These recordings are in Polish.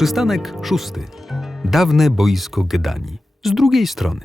Przystanek szósty. Dawne boisko Gedani. Z drugiej strony.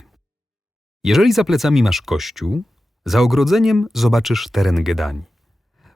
Jeżeli za plecami masz kościół, za ogrodzeniem zobaczysz teren Gedani.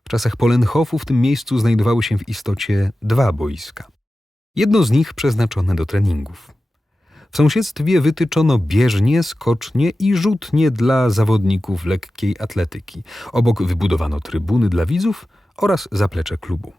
W czasach Polenhofu w tym miejscu znajdowały się w istocie dwa boiska. Jedno z nich przeznaczone do treningów. W sąsiedztwie wytyczono bieżnie, skocznie i rzutnie dla zawodników lekkiej atletyki. Obok wybudowano trybuny dla widzów oraz zaplecze klubu.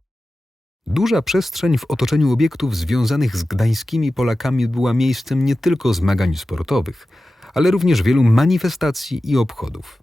Duża przestrzeń w otoczeniu obiektów związanych z gdańskimi Polakami była miejscem nie tylko zmagań sportowych, ale również wielu manifestacji i obchodów.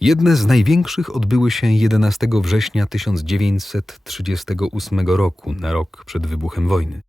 Jedne z największych odbyły się 11 września 1938 roku, na rok przed wybuchem wojny.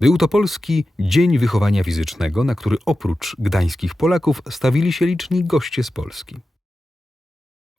Był to polski Dzień Wychowania Fizycznego, na który oprócz gdańskich Polaków stawili się liczni goście z Polski.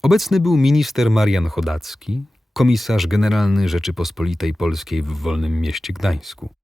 Obecny był minister Marian Chodacki, komisarz generalny Rzeczypospolitej Polskiej w Wolnym Mieście Gdańsku.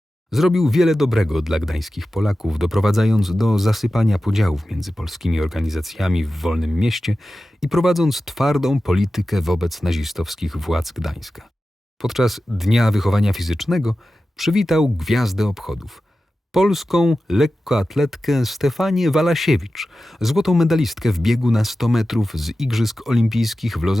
Zrobił wiele dobrego dla gdańskich Polaków, doprowadzając do zasypania podziałów między polskimi organizacjami w Wolnym Mieście i prowadząc twardą politykę wobec nazistowskich władz Gdańska. Podczas Dnia Wychowania Fizycznego przywitał gwiazdę obchodów. Polską lekkoatletkę Stefanię Walasiewicz, złotą medalistkę w biegu na 100 metrów z Igrzysk Olimpijskich w Los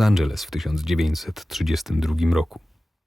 Angeles w 1932 roku.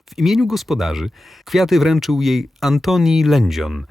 W imieniu gospodarzy kwiaty wręczył jej Antoni Lędzion,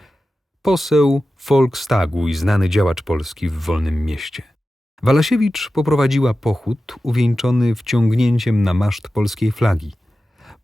poseł Volkstagu i znany działacz polski w Wolnym Mieście. Walasiewicz poprowadziła pochód uwieńczony wciągnięciem na maszt polskiej flagi.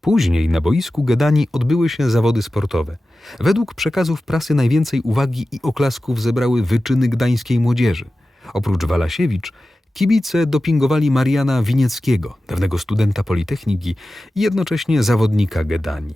Później na boisku Gedani odbyły się zawody sportowe. Według przekazów prasy najwięcej uwagi i oklasków zebrały wyczyny gdańskiej młodzieży. Oprócz Walasiewicz, kibice dopingowali Mariana Winieckiego, dawnego studenta Politechniki i jednocześnie zawodnika Gedani.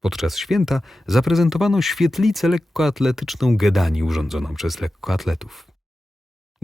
Podczas święta zaprezentowano świetlicę lekkoatletyczną Gedani urządzoną przez lekkoatletów.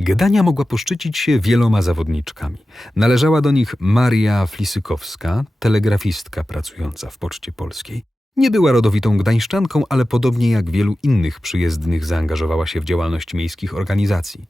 Gedania mogła poszczycić się wieloma zawodniczkami. Należała do nich Maria Flisykowska, telegrafistka pracująca w Poczcie Polskiej. Nie była rodowitą gdańszczanką, ale podobnie jak wielu innych przyjezdnych zaangażowała się w działalność miejskich organizacji.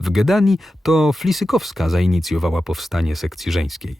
W Gedanii to Flisykowska zainicjowała powstanie sekcji żeńskiej.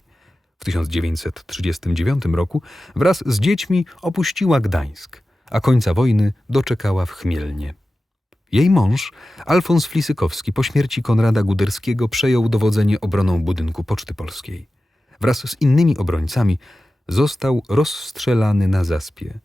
W 1939 roku wraz z dziećmi opuściła Gdańsk, a końca wojny doczekała w Chmielnie. Jej mąż, Alfons Flisykowski, po śmierci Konrada Guderskiego przejął dowodzenie obroną budynku Poczty Polskiej. Wraz z innymi obrońcami został rozstrzelany na zaspie.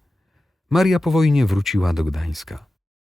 Maria po wojnie wróciła do Gdańska.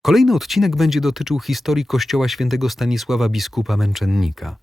Kolejny odcinek będzie dotyczył historii kościoła świętego Stanisława biskupa męczennika.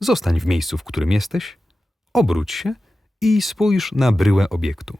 Zostań w miejscu, w którym jesteś, obróć się i spójrz na bryłę obiektu.